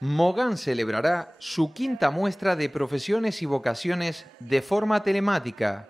Mogán celebrará su quinta muestra de profesiones y vocaciones de forma telemática.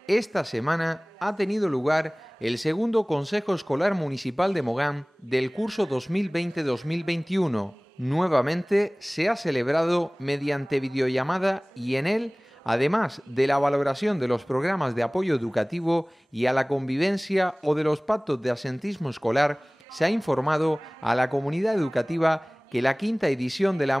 Esta semana ha tenido lugar el segundo Consejo Escolar Municipal de Mogán del curso 2020-2021. Nuevamente se ha celebrado mediante videollamada y en él, además de la valoración de los programas de apoyo educativo y a la convivencia o de los pactos de asentismo escolar, se ha informado a la comunidad educativa que la quinta edición de la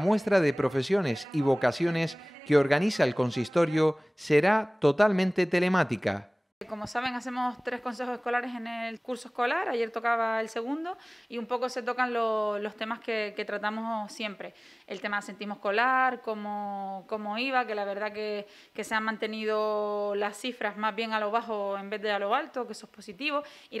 muestra de profesiones y vocaciones que organiza el consistorio será totalmente telemática. Como saben, hacemos tres consejos escolares en el curso escolar, ayer tocaba el segundo y un poco se tocan los temas que, tratamos siempre. El tema del sentismo escolar, cómo, cómo, iba, que la verdad que, que, se han mantenido las cifras más bien a lo bajo en vez de a lo alto, que eso es positivo, y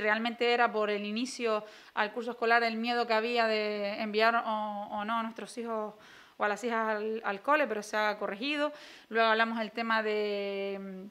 realmente era por el inicio al curso escolar el miedo que había de enviar o, o no a nuestros hijos o a las hijas al, al cole, pero se ha corregido. Luego hablamos del tema de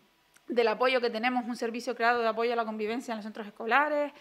del apoyo que tenemos, un servicio creado de apoyo a la convivencia en los centros escolares.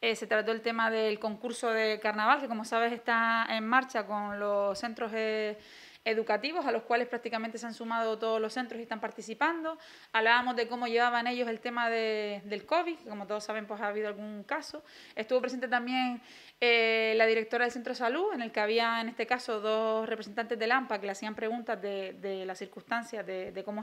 Eh, se trató el tema del concurso de carnaval, que como sabes está en marcha con los centros eh, educativos, a los cuales prácticamente se han sumado todos los centros y están participando. Hablábamos de cómo llevaban ellos el tema del COVID, que como todos saben pues ha habido algún caso. Estuvo presente también eh, la directora del centro de salud, en el que había en este caso dos representantes del AMPA que le hacían preguntas de, las circunstancias, de, de cómo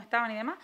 estaban y demás.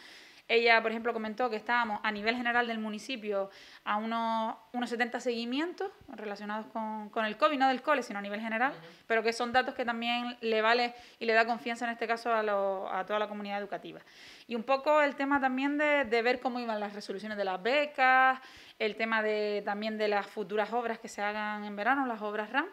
Ella, por ejemplo, comentó que estábamos a nivel general del municipio a unos, unos 70 seguimientos relacionados con, con, el COVID, no del cole, sino a nivel general, pero que son datos que también le vale y le da confianza en este caso a, lo, a toda la comunidad educativa. Y un poco el tema también de, de, ver cómo iban las resoluciones de las becas, el tema de, también de las futuras obras que se hagan en verano, las obras RAM.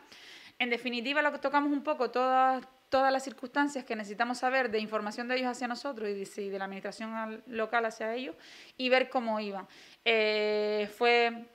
En definitiva, lo que tocamos un poco todas todas las circunstancias que necesitamos saber de información de ellos hacia nosotros y de, la administración local hacia ellos y ver cómo iban. Eh, fue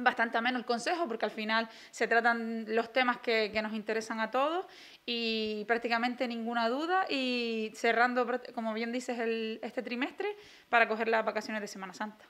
bastante ameno el consejo porque al final se tratan los temas que, que, nos interesan a todos y prácticamente ninguna duda y cerrando, como bien dices, el, este trimestre para coger las vacaciones de Semana Santa.